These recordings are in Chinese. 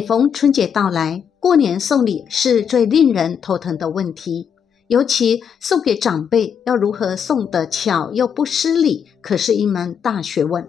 每逢春节到来，过年送礼是最令人头疼的问题。尤其送给长辈要如何送得巧又不失礼，可是一门大学问。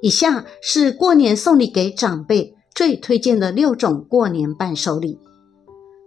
以下是过年送礼给长辈最推荐的六种过年伴手礼。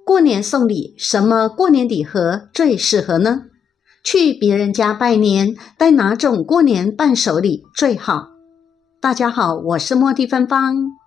过年送礼，什么过年礼盒最适合呢？去别人家拜年，带哪种过年伴手礼最好？大家好，我是莫蒂芬芳。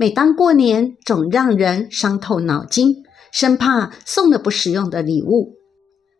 每当过年，总让人伤透脑筋。生怕送了不实用的礼物。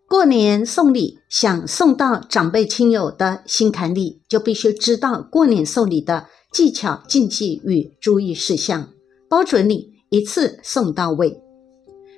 过年送礼，想送到长辈亲友的心坎里，就必须知道过年送礼的技巧、禁忌与注意事项，包准你一次送到位。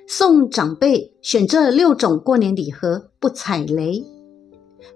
送长辈选这六种过年礼盒，不踩雷。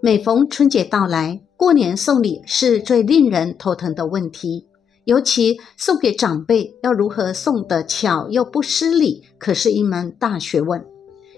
每逢春节到来，过年送礼是最令人头疼的问题。尤其送给长辈要如何送得巧又不失礼，可是一门大学问。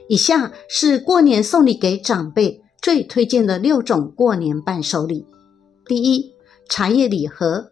以下是过年送礼给长辈最推荐的六种过年伴手礼。第一，茶叶礼盒。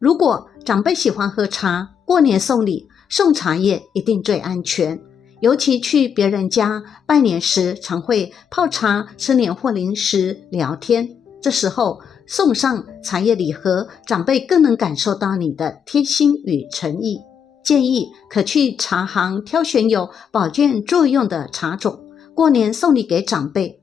如果长辈喜欢喝茶，过年送礼送茶叶一定最安全。尤其去别人家拜年时，常会泡茶、吃年货零食、聊天，这时候。送上茶叶礼盒，长辈更能感受到你的贴心与诚意。建议可去茶行挑选有保健作用的茶种，过年送礼给长辈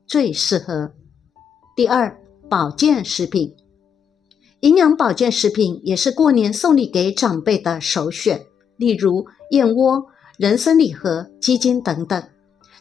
最适合。第二，保健食品，营养保健食品也是过年送礼给长辈的首选，例如燕窝、人参礼盒、鸡精等等。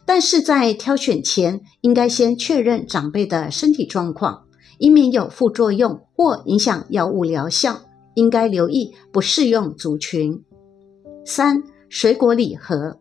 但是在挑选前，应该先确认长辈的身体状况。以免有副作用或影响药物疗效，应该留意不适用族群。三、水果礼盒，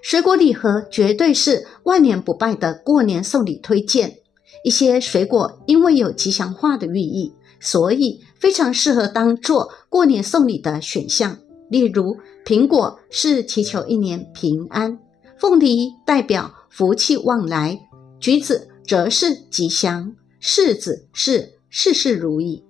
水果礼盒绝对是万年不败的过年送礼推荐。一些水果因为有吉祥话的寓意，所以非常适合当做过年送礼的选项。例如，苹果是祈求一年平安，凤梨代表福气旺来，橘子则是吉祥。柿子是事事如意。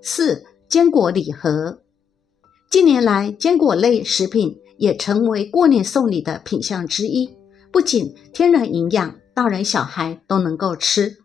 四坚果礼盒，近年来坚果类食品也成为过年送礼的品项之一。不仅天然营养，大人小孩都能够吃。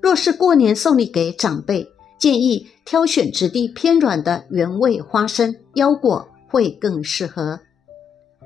若是过年送礼给长辈，建议挑选质地偏软的原味花生、腰果会更适合。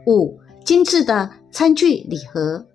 五精致的餐具礼盒。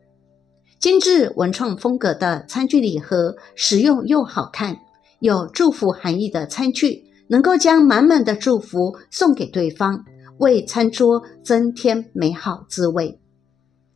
精致文创风格的餐具礼盒，实用又好看，有祝福含义的餐具，能够将满满的祝福送给对方，为餐桌增添美好滋味。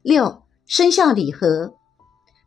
六生肖礼盒，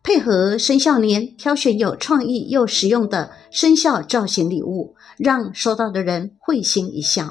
配合生肖年，挑选有创意又实用的生肖造型礼物，让收到的人会心一笑。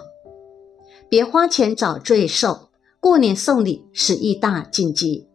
别花钱找罪受，过年送礼是一大禁忌。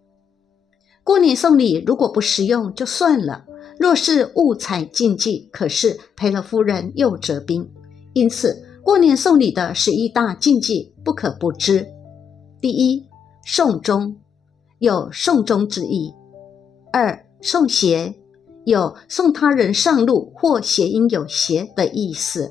过年送礼如果不实用就算了，若是误踩禁忌，可是赔了夫人又折兵。因此，过年送礼的十一大禁忌不可不知。第一，送钟有送终之意；二，送鞋有送他人上路或谐音有鞋的意思；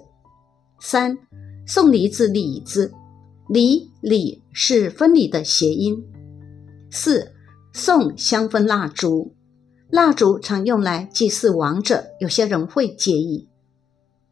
三，送梨子李子，梨李是分离的谐音；四。送香氛蜡烛，蜡烛常用来祭祀亡者，有些人会介意。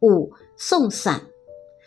五送伞，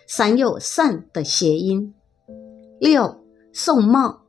伞有散的谐音。六送帽，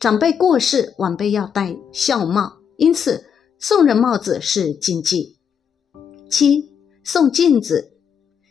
长辈过世，晚辈要戴孝帽，因此送人帽子是禁忌。七送镜子，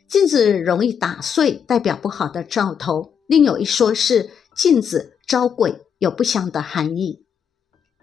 镜子容易打碎，代表不好的兆头。另有一说是镜子招鬼，有不祥的含义。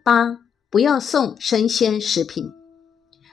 八不要送生鲜食品。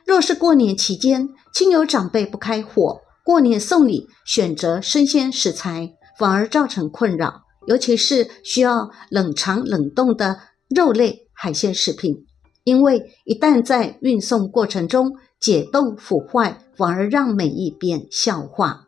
若是过年期间亲友长辈不开火，过年送礼选择生鲜食材，反而造成困扰。尤其是需要冷藏冷冻的肉类、海鲜食品，因为一旦在运送过程中解冻腐坏，反而让美意变笑话。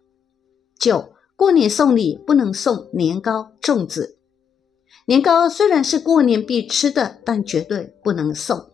九过年送礼不能送年糕、粽子。年糕虽然是过年必吃的，但绝对不能送。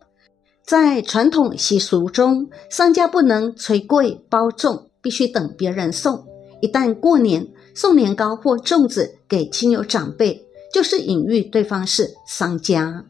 在传统习俗中，商家不能催贵包重，必须等别人送。一旦过年送年糕或粽子给亲友长辈，就是隐喻对方是商家。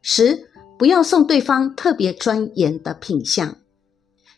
十，不要送对方特别钻研的品相。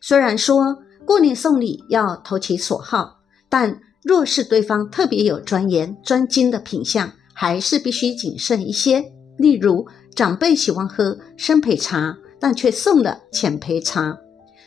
虽然说过年送礼要投其所好，但若是对方特别有钻研、专精的品相，还是必须谨慎一些。例如，长辈喜欢喝生焙茶，但却送了浅焙茶，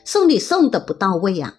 送礼送的不到位呀。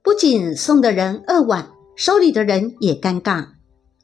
不仅送的人扼腕，收礼的人也尴尬。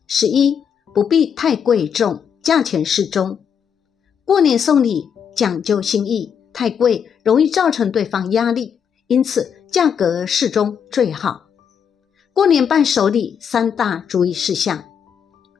十一，不必太贵重，价钱适中。过年送礼讲究心意，太贵容易造成对方压力，因此价格适中最好。过年伴手礼三大注意事项：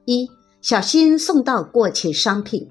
一、小心送到过期商品。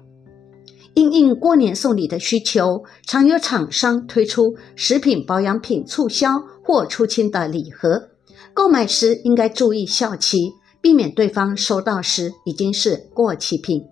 因应过年送礼的需求，常有厂商推出食品保养品促销或出清的礼盒，购买时应该注意效期，避免对方收到时已经是过期品。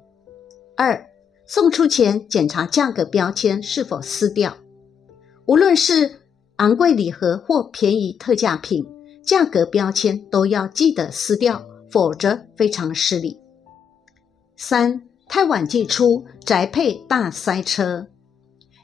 二、送出前检查价格标签是否撕掉，无论是昂贵礼盒或便宜特价品，价格标签都要记得撕掉，否则非常失礼。三。太晚寄出，宅配大塞车。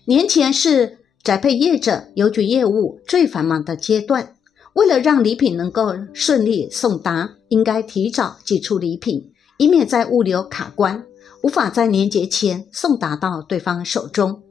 年前是宅配业者邮局业务最繁忙的阶段，为了让礼品能够顺利送达，应该提早寄出礼品，以免在物流卡关，无法在年节前送达到对方手中。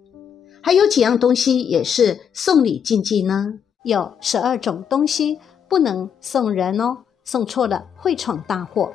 还有几样东西也是送礼禁忌呢？有十二种东西不能送人哦，送错了会闯大祸。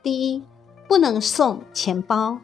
第一。不能送钱包。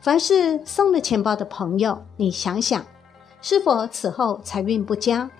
凡是送了钱包的朋友，你想想，是否此后财运不佳，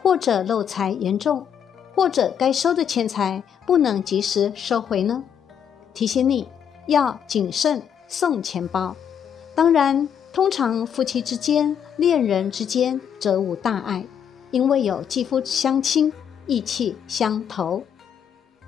或者漏财严重，或者该收的钱财不能及时收回呢？提醒你要谨慎送钱包。当然，通常夫妻之间、恋人之间则无大碍，因为有肌肤相亲、意气相投。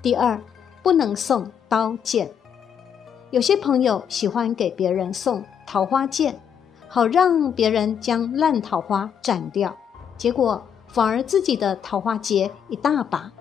第二，不能送刀剑。有些朋友喜欢给别人送桃花剑，好让别人将烂桃花斩掉，结果反而自己的桃花劫一大把。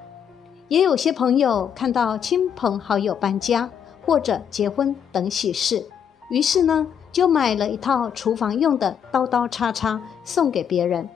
也有些朋友看到亲朋好友搬家或者结婚等喜事，于是呢就买了一套厨房用的刀刀叉叉送给别人。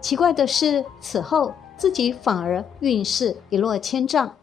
奇怪的是，此后自己反而运势一落千丈。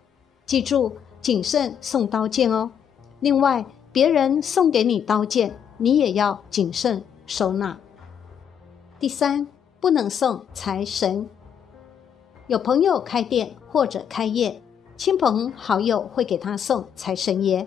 记住，谨慎送刀剑哦。另外，别人送给你刀剑，你也要谨慎收纳。第三，不能送财神。有朋友开店或者开业，亲朋好友会给他送财神爷。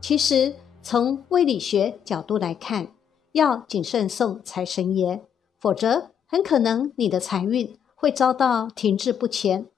其实从胃理学角度来看，要谨慎送财神爷，否则很可能你的财运会遭到停滞不前。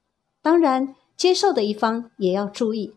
当然，接受的一方也要注意。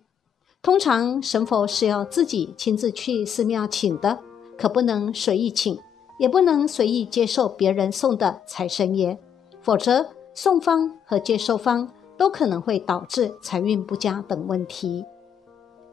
通常神佛是要自己亲自去寺庙请的，可不能随意请，也不能随意接受别人送的财神爷，否则送方和接收方都可能会导致财运不佳等问题。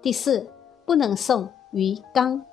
第四，不能送鱼缸。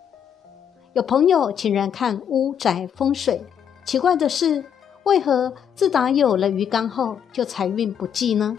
有朋友请人看屋宅风水，奇怪的是，为何自打有了鱼缸后就财运不济呢？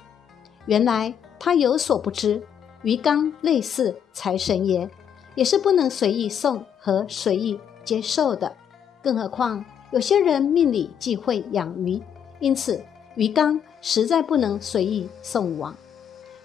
原来他有所不知。鱼缸类似财神爷，也是不能随意送和随意接受的。更何况有些人命里忌讳养鱼，因此鱼缸实在不能随意送往。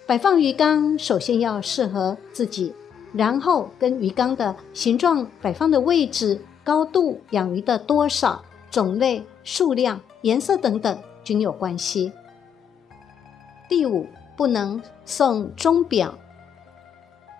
摆放鱼缸首先要适合自己，然后跟鱼缸的形状、摆放的位置、高度、养鱼的多少、种类、数量、颜色等等均有关系。第五，不能送钟表。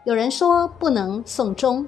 有人说不能送钟，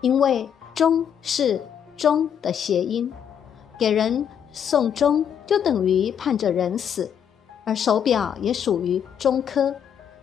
因为钟是钟的谐音，给人送钟就等于盼着人死。而手表也属于钟科，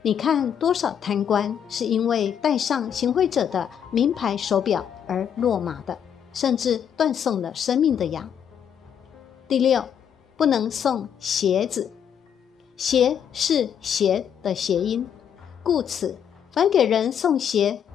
你看多少贪官是因为戴上行贿者的名牌手表而落马的，甚至断送了生命的呀。第六，不能送鞋子，鞋是鞋的谐音，故此。凡给人送鞋，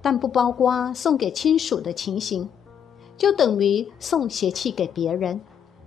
但不包括送给亲属的情形，就等于送邪气给别人，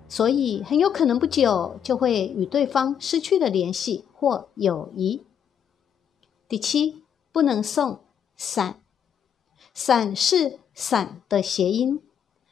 所以很有可能不久就会与对方失去了联系或友谊。第七，不能送伞。伞是伞的谐音，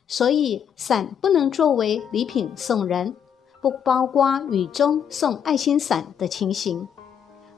所以伞不能作为礼品送人，不包括雨中送爱心伞的情形。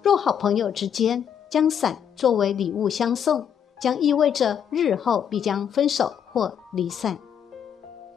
若好朋友之间将伞作为礼物相送，将意味着日后必将分手或离散。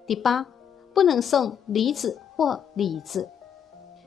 第八，不能送梨子或李子。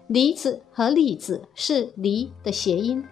梨子和李子是梨的谐音。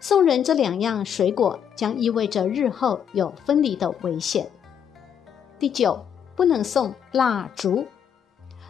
送人这两样水果，将意味着日后有分离的危险。第九，不能送蜡烛。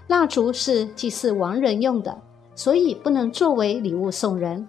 蜡烛是祭祀亡人用的，所以不能作为礼物送人。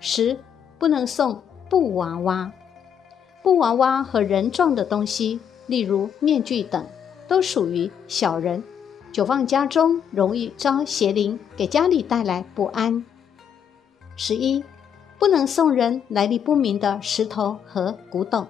十，不能送布娃娃。布娃娃和人状的东西，例如面具等，都属于小人，久放家中容易招邪灵，给家里带来不安。十一。不能送人来历不明的石头和古董。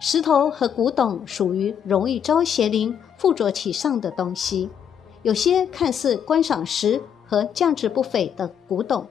石头和古董属于容易招邪灵、附着其上的东西。有些看似观赏石和价值不菲的古董，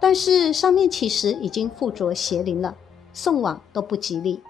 但是上面其实已经附着邪灵了，送往都不吉利。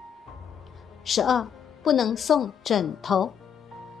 十二，不能送枕头。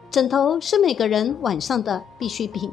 枕头是每个人晚上的必需品。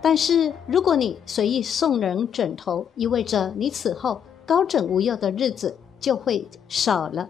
但是，如果你随意送人枕头，意味着你此后高枕无忧的日子就会少了。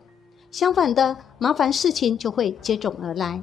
相反的，麻烦事情就会接踵而来。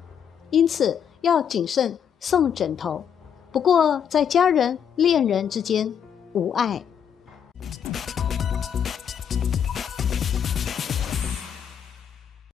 因此，要谨慎送枕头。不过，在家人、恋人之间无碍。Thank you.